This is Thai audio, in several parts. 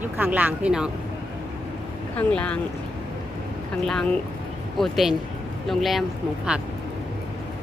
อยู่ข้างล่างพี่น้อง ข้างล่าง ข้างล่างโอเทนโรงแรมหมองพัก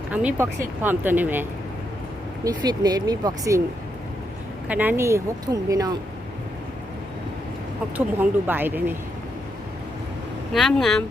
เอามีบ็อกซิ่งพร้อมตัวนี้แหมมีฟิตเนส มีบ็อกซิ่งขณะนี้หกทุ่มพี่น้องหกทุ่มของดูไบเด้นี่ งามงาม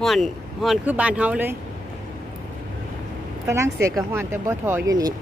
ห่อนห่อนคือบ้านเฮาเลยฝรั่งเศสกับห่อนแต่บ่ทออยู่นี่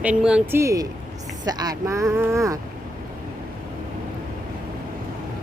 เป็นเมืองที่สะอาดมาก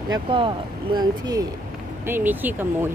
แล้วก็เมืองที่ไม่มีขี้ขโมย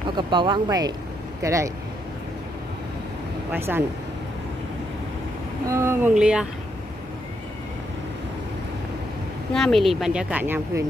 เอากระเป๋าว่างใบก็ได้ไว้สันเออเมืองเลียง่ามมีรีบรรยากาศยามคืน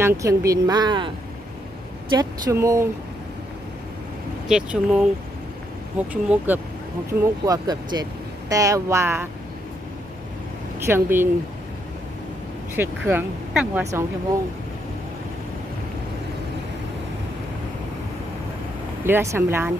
นั่งเครื่องบินมาเจ็ดชั่วโมงเจ็ดชั่วโมงหกชั่วโมงเกือบ หกชั่วโมงกว่าเกือบเจ็ดแต่ว่าเครื่องบินเช็คเครื่องตั้งว่าสองชั่วโมงเรือชำราน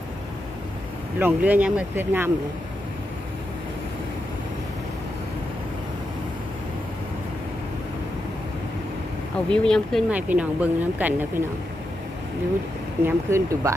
หลงเรือยังเมื่อคืนงามเลยเอาวิวย้ำขึ้นมาให้พี่น้องเบิ่งน้ำกันนะพี่น้องวิวย้ำขึ้นดูไบ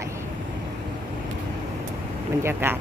บรรยากาศ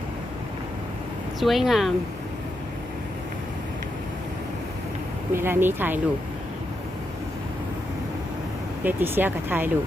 สวยงาม เวลานี้ถ่ายรูปเลติเซียกับถ่ายรูป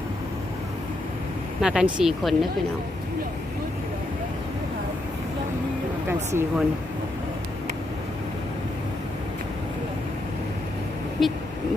มากันสี่คนนะพี่น้องมากันสี่คนมี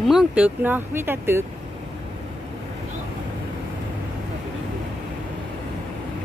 เมืองตึกเนาะมีแต่ตึก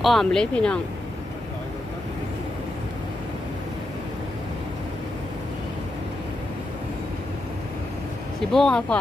อ้อมเลยพี่น้อง สิโบ้ครับพ่อ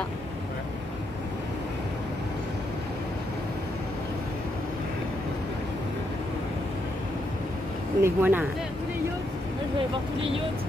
นี่หัวหน้า tous les yachts. Moi, je vais aller voir tous les yachts.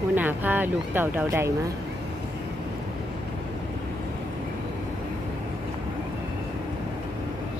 หัวหน้าผ้าลูกเต่าเดาใดมา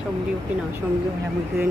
ชมวิวพี่น้องชมวิวยามมื้อคืน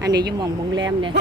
อันนี้อยู่หมองโรงแรมเนี่ย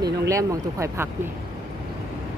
นี่โรงแรมหมองตุกคอยพักนี่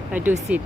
ไปดูสิท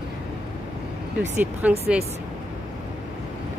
ดูสิทพรังเศสเ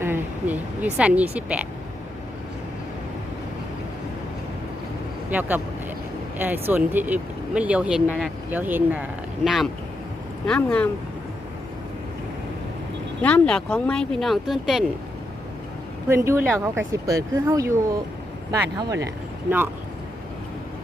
ออนี่อยู่สันยี่สิบแปดแล้วกับส่วนที่มันเลียวเห็นนะเลียวเห็นน้ำงามงามงามหลักของไม้พี่น้องตื่นเต้น เพื่อนอยู่แล้วเขาก็สิเปิดคือเฮาอยู่บ้านเฮาบ่น่ะเนาะ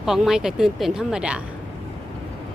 ของไม้ก็ตื่นเต้นธรรมดา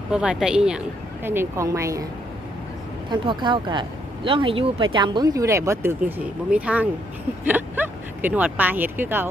เพราะว่าแต่อีหยังแค่เน้นของไม้ท่านพ่อเข้าก็ ลองให้อยู่ประจำเบิ่งอยู่ได้บ่ตึกจังซี่บ่มีทาง ขึ้นหอดปลาเห็ดคือเก่า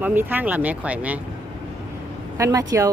บ่มีทางละแม่ข่อยแม่ท่านมาเที่ยว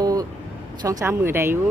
สองสามมือได้อยู่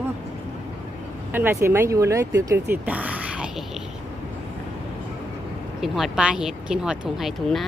มันว่าสิมาอยู่เลยตึกจังสิตายกินหอดปลาเห็ดกินหอดถุงไห้ถุงหน้า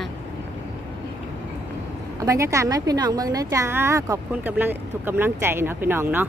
บรรยากาศมาให้พี่น้องเมืองนะจ๊ะขอบคุณกำลังทุกกำลังใจเนาะพี่น้องเนาะ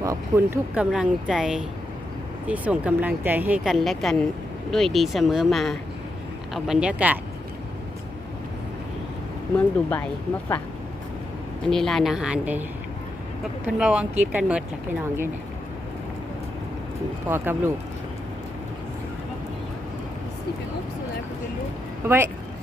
ขอบคุณทุกกำลังใจ ที่ส่งกำลังใจให้กันและกันด้วยดีเสมอมา เอาบรรยากาศ เมืองดูไบมาฝาก อันนี้ร้านอาหารเลยเพิ่นเว้าอังกฤษกันหมดล่ะพี่น้องอยู่เนี่ยพอกับลูก Il fait beau parce qu'on est à côté de l'eau. ไว้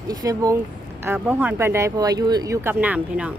อีเฟบงเอ่อบ่ฮอนปานใดเพราะว่าอยู่อยู่กับน้ำพี่น้อง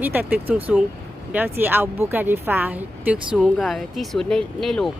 มีแต่ตึกสูงๆ เดี๋ยวสิเอาบุการิฟาตึกสูงก็ที่สุดในในโลก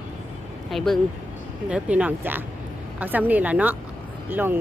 ให้เบิ่งเด้อพี่น้องจ้ะเอาซ้ำนี่ละเนาะลอง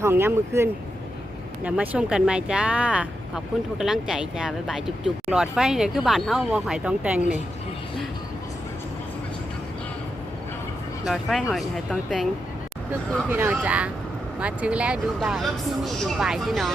ท่องย้ำมือขึ้นเดี๋ยวมาชมกันใหม่จ้า ขอบคุณทุกกำลังใจจ้าบ๊ายบายจุกๆหลอดไฟเนี่ยคือบ้านเฮาบ่หอยตองแตงเนี่ยหลอดไฟหอยหอยตองแตงก็คือพี่น้องจ้ามาถึงแล้วดูไบที่นี่ดูไบพี่น้อง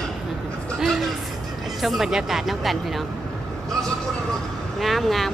ชมบรรยากาศน้ำกันพี่น้อง งามงาม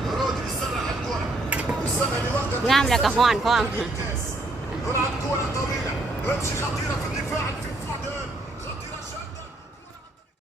งามแล้วก็ห้อนพร้อม